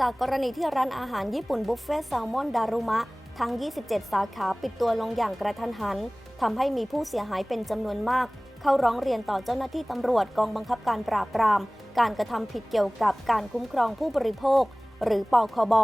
จากกรณีที่ร้านอาหารญี่ปุ่นบุฟเฟ่ต์แซลมอนดารุมะ ทั้ง 27 สาขาปิดตัวลงอย่างกระทันหันทำให้มีผู้เสียหายเป็นจำนวนมาก เข้าร้องเรียนต่อเจ้าหน้าที่ตำรวจกองบังคับการปราบปราม การกระทำผิดเกี่ยวกับการคุ้มครองผู้บริโภค หรือปคบ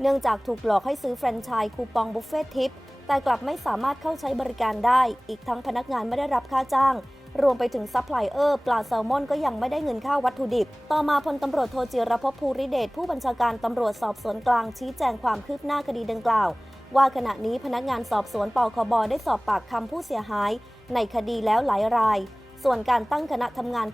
เนื่องจากถูกหลอกให้ซื้อแฟรนไชส์คูปองบุฟเฟ่ทิปแต่กลับไม่สามารถเข้าใช้บริการได้ อีกทั้งพนักงานไม่ได้รับค่าจ้าง รวมไปถึงซัพพลายเออร์ปลาแซลมอนก็ยังไม่ได้เงินค่าวัตถุดิบ ต่อมาพลตำรวจโทจิรพภูริเดชผู้บัญชาการตำรวจสอบสวนกลางชี้แจงความคืบหน้าคดีดังกล่าว ว่าขณะนี้พนักงานสอบสวนปคบได้สอบปากคำผู้เสียหาย ในคดีแล้วหลายราย ส่วนการตั้งคณะทำงาน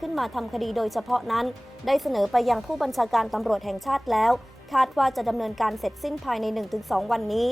ขึ้นมาทำคดีโดยเฉพาะนั้น ได้เสนอไปยังผู้บัญชาการตำรวจแห่งชาติแล้ว คาดว่าจะดำเนินการเสร็จสิ้นภายใน 1-2 วันนี้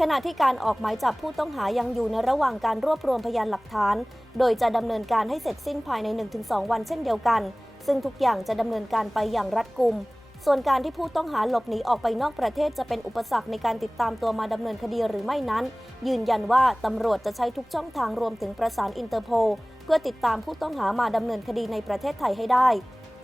ขณะที่การออกหมายจับผู้ต้องหายังอยู่ในระหว่างการรวบรวมพยานหลักฐาน โดยจะดำเนินการให้เสร็จสิ้นภายใน 1-2 วันเช่นเดียวกัน ซึ่งทุกอย่างจะดำเนินการไปอย่างรัดกุม ส่วนการที่ผู้ต้องหาหลบหนีออกไปนอกประเทศจะเป็นอุปสรรคในการติดตามตัวมาดำเนินคดีหรือไม่นั้น ยืนยันว่าตำรวจจะใช้ทุกช่องทางรวมถึงประสานอินเตอร์โพลเพื่อติดตามผู้ต้องหามาดำเนินคดีในประเทศไทยให้ได้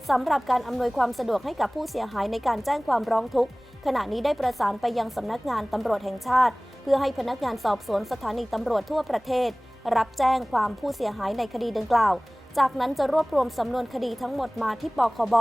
สำหรับการอำนวยความสะดวกให้กับผู้เสียหายในการแจ้งความร้องทุกข์ขณะนี้ได้ประสานไปยังสำนักงานตำรวจแห่งชาติ เพื่อให้พนักงานสอบสวนสถานีตำรวจทั่วประเทศ รับแจ้งความผู้เสียหายในคดีดังกล่าว จากนั้นจะรวบรวมสำนวนคดีทั้งหมดมาที่ปคบ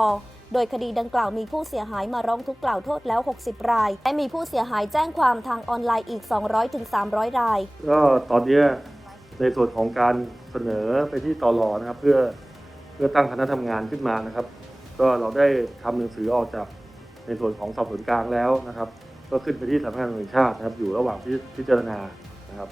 โดยคดีดังกล่าวมีผู้เสียหายมาร้องทุกข์กล่าวโทษแล้ว 60 ราย และมีผู้เสียหายแจ้งความทางออนไลน์อีก 200-300 ราย ก็ตอนนี้ในส่วนของการเสนอไปที่ตลอนะครับเพื่อ พื่อตั้งคณะทำงานขึ้นมานะครับ ก็เราได้ทำหนังสือออกจากในส่วนของสอบสวนกลางแล้วนะครับ ก็ขึ้นไปที่สำนักงานตำรวจแห่งชาตินะครับ อยู่ระหว่างพิพิจารณานะครับ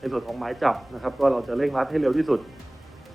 ในส่วนของหมายจับนะครับ ก็เราจะเร่งรัดให้เร็วที่สุด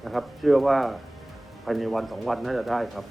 นะครับ เชื่อว่าภายในวันสองวันน่าจะได้ครับ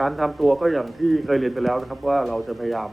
การทำตัวก็อย่างที่เคยเรียนไปแล้วนะครับ ว่าเราจะพยายาม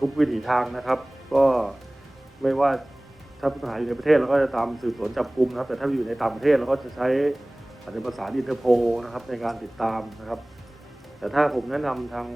ทุกวิถีทางนะครับ ก็ไม่ว่า ถ้าผู้ต้องหาอยู่ในประเทศเราก็จะตามสืบสวนจับกลุ่มนะครับ แต่ถ้าอยู่ในต่างประเทศเราก็จะใช้อาจจะประสานอินเตอร์โพนะครับในการติดตามนะครับ แต่ถ้าผมแนะนำทาง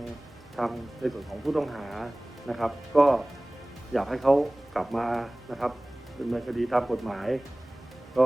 ทางในส่วนของผู้ต้องหานะครับ ก็อยากให้เขากลับมานะครับดำเนินคดีตามกฎหมาย ก็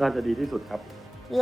น่าจะดีที่สุดครับ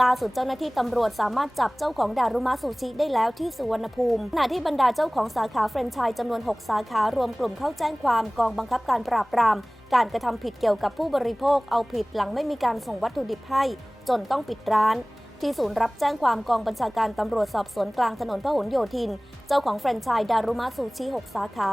ล่าสุดเจ้าหน้าที่ตำรวจสามารถจับเจ้าของดารุมะซูชิได้แล้วที่สุวรรณภูมิขณะที่บรรดาเจ้าของสาขาแฟรนไชส์จำนวน 6 สาขารวมกลุ่มเข้าแจ้งความกองบังคับการปราบปราม การกระทำผิดเกี่ยวกับผู้บริโภคเอาผิดหลังไม่มีการส่งวัตถุดิบให้ จนต้องปิดร้าน ที่ศูนย์รับแจ้งความกองบัญชาการตำรวจสอบสวนกลางถนนพหลโยธิน เจ้าของแฟรนไชส์ดารุมะซูชิ6สาขา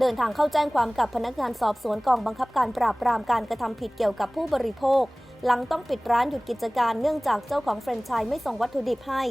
เดินทางเข้าแจ้งความกับพนักงานสอบสวนกองบังคับการปราบปรามการกระทำผิดเกี่ยวกับผู้บริโภคหลังต้องปิดร้านหยุดกิจการเนื่องจากเจ้าของแฟรนไชส์ไม่ส่งวัตถุดิบให้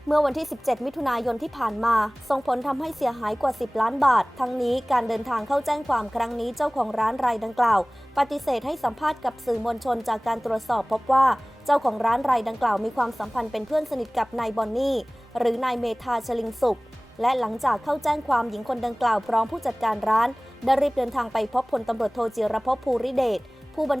เมื่อวันที่ 17 มิถุนายนที่ผ่านมา ส่งผลทำให้เสียหายกว่า 10 ล้านบาท ทั้งนี้การเดินทางเข้าแจ้งความครั้งนี้เจ้าของร้านรายดังกล่าว ปฏิเสธให้สัมภาษณ์กับสื่อมวลชนจากการตรวจสอบพบว่าเจ้าของร้านรายดังกล่าวมีความสัมพันธ์เป็นเพื่อนสนิทกับนายบอนนี่หรือนายเมธาชลิงสุขและหลังจากเข้าแจ้งความหญิงคนดังกล่าวพร้อมผู้จัดการร้าน ได้รีบเดินทางไปพบพลตำรวจโทจิรพภูริเดช ผู้บัญ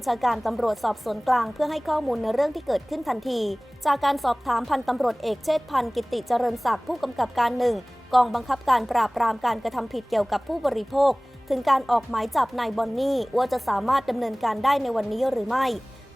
ชาการตำรวจสอบสวนกลางเพื่อให้ข้อมูลในเรื่องที่เกิดขึ้นทันที จากการสอบถามพันตำรวจเอกเชษพันกิติเจริญศักดิ์ผู้กำกับการหนึ่งกองบังคับการปราบปรามการกระทำผิดเกี่ยวกับผู้บริโภค ถึงการออกหมายจับนายบอนนี่ว่าจะสามารถดำเนินการได้ในวันนี้หรือไม่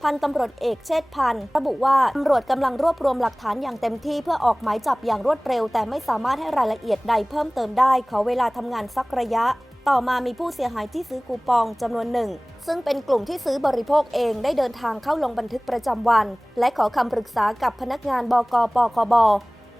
พันตำรวจเอกเชษพันธ์ระบุว่าตำรวจกำลังรวบรวมหลักฐานอย่างเต็มที่เพื่อออกหมายจับอย่างรวดเร็ว แต่ไม่สามารถให้รายละเอียดใดเพิ่มเติมได้ ขอเวลาทำงานสักระยะ ต่อมามีผู้เสียหายที่ซื้อคูปองจำนวนหนึ่ง ซึ่งเป็นกลุ่มที่ซื้อบริโภคเองได้เดินทางเข้าลงบันทึกประจำวัน และขอคำปรึกษากับพนักงานบกปคบ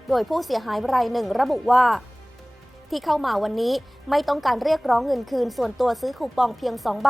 โดยผู้เสียหายรายหนึ่ง ระบุว่า ที่เข้ามาวันนี้ไม่ต้องการเรียกร้องเงินคืน ส่วนตัวซื้อคูปองเพียง 2 ใบ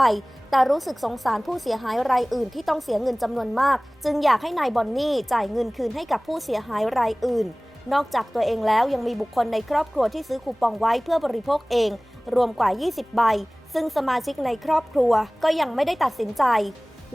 แต่รู้สึกสงสารผู้เสียหายรายอื่นที่ต้องเสียเงินจำนวนมาก จึงอยากให้นายบอนนี่จ่ายเงินคืนให้กับผู้เสียหายรายอื่น นอกจากตัวเองแล้วยังมีบุคคลในครอบครัวที่ซื้อคูปองไว้เพื่อบริโภคเอง รวมกว่า 20 ใบ ซึ่งสมาชิกในครอบครัวก็ยังไม่ได้ตัดสินใจ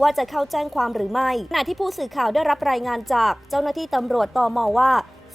ว่าจะเข้าแจ้งความหรือไม่ ขณะที่ผู้สื่อข่าวได้รับรายงานจากเจ้าหน้าที่ตำรวจตอมอว่า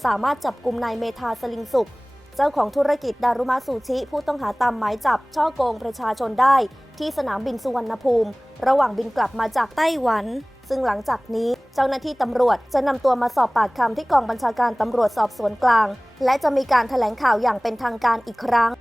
สามารถจับกลุ่มนายเมธาสลิงสุข เจ้าของธุรกิจดารุมะซูชิ ผู้ต้องหาตามหมายจับ ช่อโกงประชาชนได้ ที่สนามบินสุวรรณภูมิ ระหว่างบินกลับมาจากไต้หวัน ซึ่งหลังจากนี้เจ้าหน้าที่ตำรวจจะนำตัวมาสอบปากคำที่กองบัญชาการตำรวจสอบสวนกลาง และจะมีการแถลงข่าวอย่างเป็นทางการอีกครั้ง